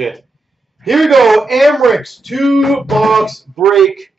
Here we go. Amrik's two box break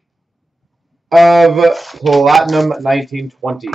of Platinum 1920.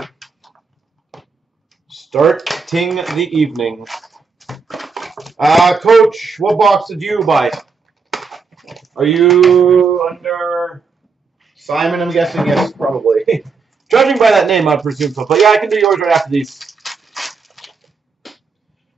Starting the evening. Uh, Coach, what box did you buy? Are you under Simon, I'm guessing? Yes, probably. Judging by that name, I presume so. But yeah, I can do yours right after these.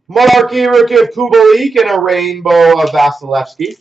Marquee rookie of Kubalik and a rainbow of Vasilevskiy.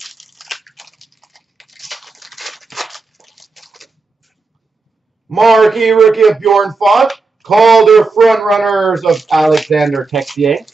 Marquee rookie of Bjorn Font. Calder front runners of Alexander Texier.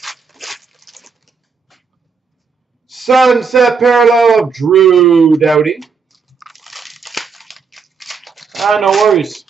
Sunset parallel of Drew Doughty. Ah, no worries.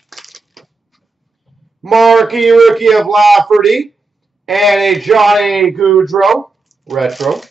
Marquee rookie of Lafferty and a Johnny Gaudreau retro.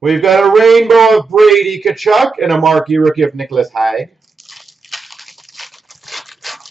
We've got a rainbow of Brady Tkachuk and a marquee rookie of Nicolas Hague.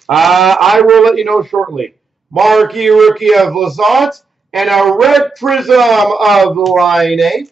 Uh, I will let you know shortly. Marquee rookie of Lazant and a red prism of Laine.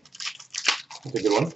That's a good one.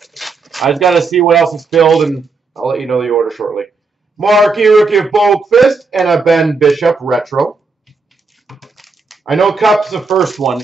I just got to see what else is filled, and I'll let you know the order shortly. Marquee rookie of Boqvist and a Ben Bishop retro. I know Cup's the first one.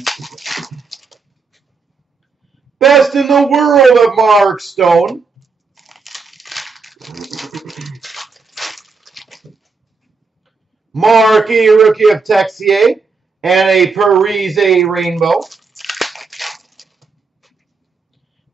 Best in the world of Mark Stone. Marquee rookie of Texier and a Parise Rainbow.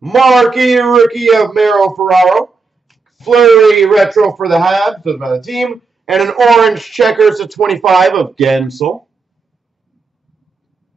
Marquee rookie of Mario Ferraro. Fleury retro for the Habs, doesn't matter the team. And an orange checkers of 25 of Guentzel.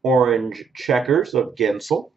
Orange checkers of Guentzel.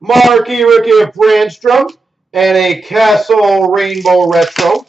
Marquee rookie of Brannstrom and a Castle Rainbow Retro.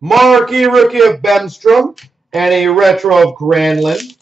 Marquee rookie of Bemstrom and a retro of Granlund.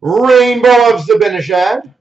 Rainbow of Zibanejad.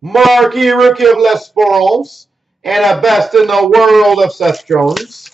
Marquee rookie of L'Esperance and a best in the world of Seth Jones.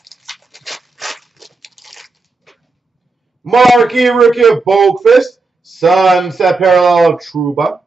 Marquee rookie of Boqvist. Sunset parallel of Trouba.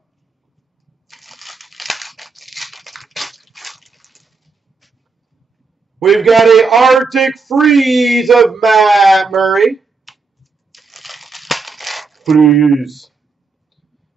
We've got a Arctic Freeze of Matt Murray. Freeze.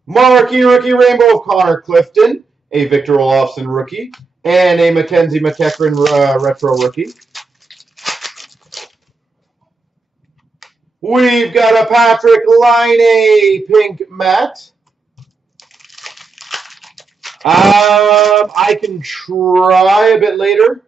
Marquee rookie rainbow of Connor Clifton. A Victor Olofsson rookie. And a Mackenzie MacEachern uh, retro rookie. We've got a Patrik Laine pink matte. Um, I can try a bit later.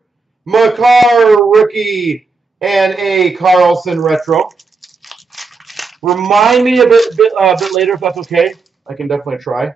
Makar rookie and a Carlson retro. Remind me a bit, bit, uh, bit later if that's okay. I can definitely try.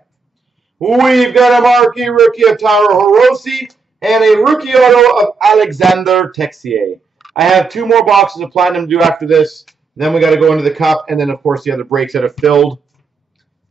We've got a marquee rookie of Taro Hirose and a rookie auto of Alexander Texier. I have two more boxes of platinum to do after this. Then we got to go into the cup, and then of course the other breaks that are filled.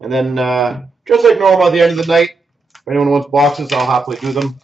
And then uh, just like normal at the end of the night, if anyone wants boxes, I'll happily do them.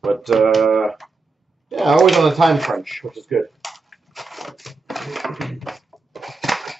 But uh, yeah, always on a time crunch, which is good.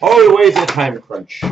Always a time crunch.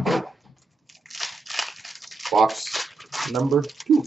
Box number two.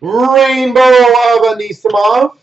Rainbow of Anisimov.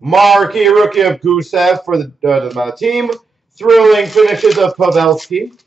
Marquee rookie of Gusev for the, uh, the team. Thrilling finishes of Pavelski.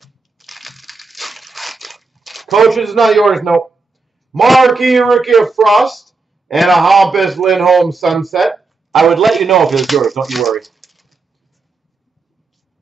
Coaches is not yours, no. Marquee rookie of Frost and a Hampus Lindholm Sunset. I would let you know if it was yours, don't you worry.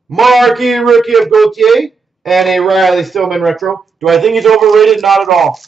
Marquee rookie of Gauthier and a Riley Stillman retro. Do I think he's overrated? Not at all.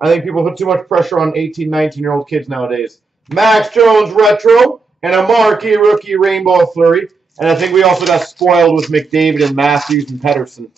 I think people put too much pressure on 18, 19-year-old kids nowadays. Max Jones retro and a marquee rookie rainbow flurry. And I think we also got spoiled with McDavid and Matthews and Pettersson.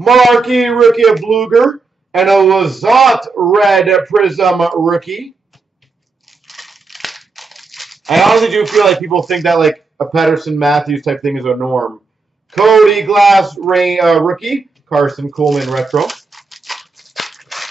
Marquee rookie of Blueger and a Lazat red prism rookie. I honestly do feel like people think that like a Pettersson Matthews type thing is a norm. Cody Glass Rain, uh, rookie. Carson Coleman retro.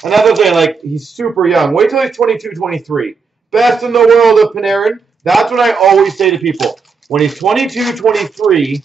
Another thing, like, he's super young. Wait till he's 22, 23. Best in the world of Panarin. That's what I always say to people. When he's 22, 23,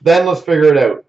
then let's figure it out.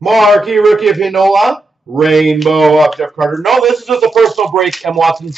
Marquee rookie of Heinola. Rainbow up Jeff Carter. No, this is just a personal break, M. Watson.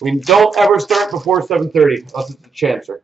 We don't ever start before 7.30, unless it's a chancer.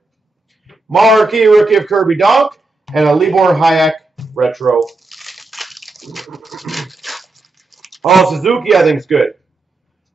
Marquee rookie of Kirby Dach. And a Libor Hajek retro. Oh, Suzuki, I think is good.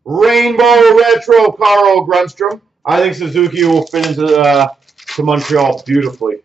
Rainbow retro Carl Grundstrom. I think Suzuki will fit into uh, to Montreal beautifully.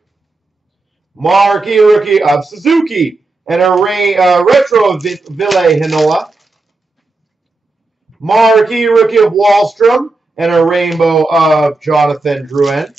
Marquee rookie of Suzuki and a rain, uh, retro of Ville Heinola. Marquee rookie of Wahlstrom and a rainbow of Jonathan Drouin.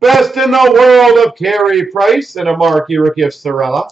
Best in the world of Carey Price and a marquee rookie of Sorella.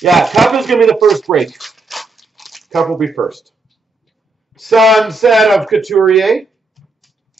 Yeah, Cup is going to be the first break. Cup will be first. Sunset of Couturier.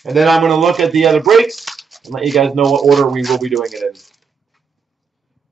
And then I'm going to look at the other breaks and let you guys know what order we will be doing it in.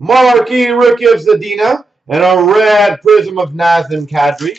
Marquee rookie of Zadina and a red prism of Nazem Kadri.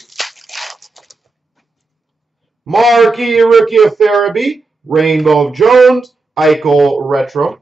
Marquee rookie of Farabee, Rainbow of Jones, Eichel Retro.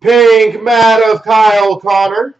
Pink mat of Kyle Connor.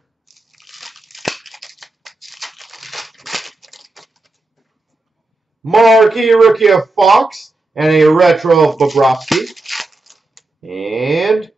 Marquee rookie of Fox and a retro Bobrovsky. And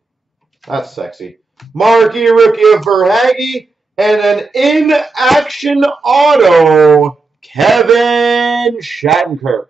that's sexy. Marquee rookie of Verhaeghe and an in-action auto, Kevin Shattenkirk.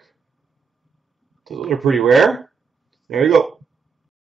Those are pretty rare. There you go.